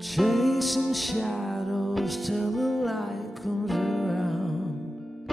Chasing shadows till the light comes around.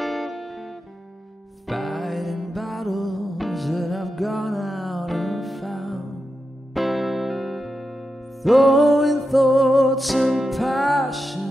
Fighting battles that I've gone out and found. Throwing thoughts and passions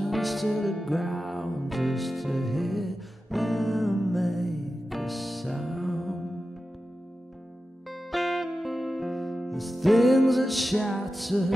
things that shatter,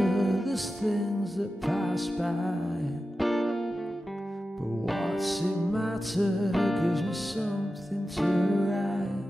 there's things that pass by. But what's it matter gives me something to write.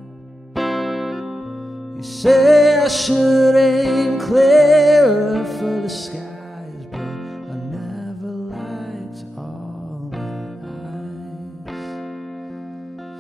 You say I should aim clearer for the skies, but I never liked all the.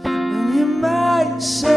And you might say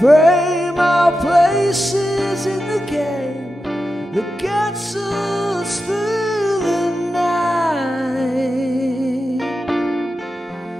frame our places in the game that gets us through the night.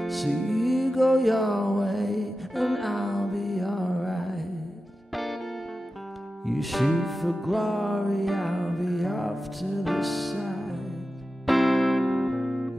So you go your way and I'll be alright. You shoot for glory, I'll be off to the side.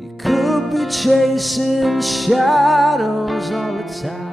You could be chasing shadows all the time,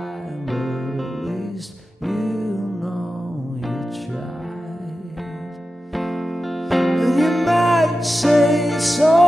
say so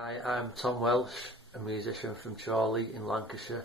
Hi, I'm Tom Welsh, a musician from Chorley in Lancashire.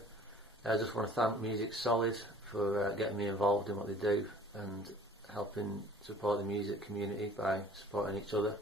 I just want to thank Music Solid for uh, getting me involved in what they do and helping support the music community by supporting each other.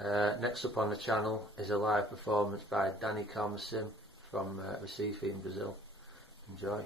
Uh, next up on the channel is a live performance by Dani Carmesim from uh, Recife in Brazil. Enjoy.